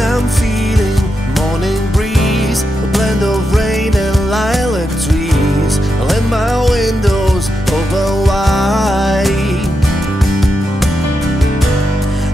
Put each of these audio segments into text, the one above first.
I'm feeling morning breeze, a blend of rain and lilac trees. I let my windows open wide.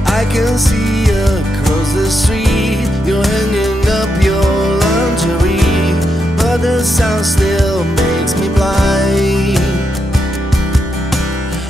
I can see across the street you're hanging up your lingerie, but the sound still makes me blind.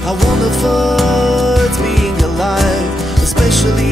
I wonder for it's being alive, especially when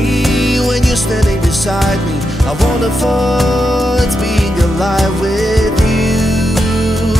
beside me. I wonder for it's being alive with you.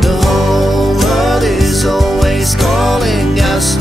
The whole world is always calling us,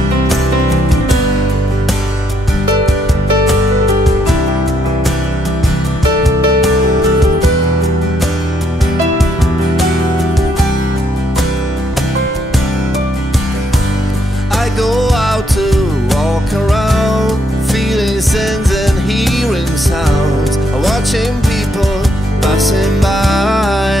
watching people passing by.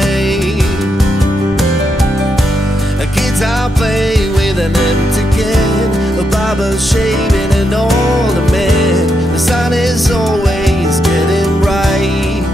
Kids are playing with an empty can, a barber shaving an older man. The sun is always getting bright.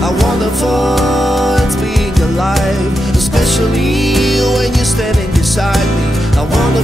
I wonder for it's being alive, especially when you're standing beside me. I wonder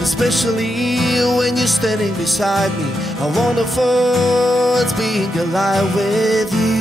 especially when you're standing beside me. I wonder for it's being alive with you.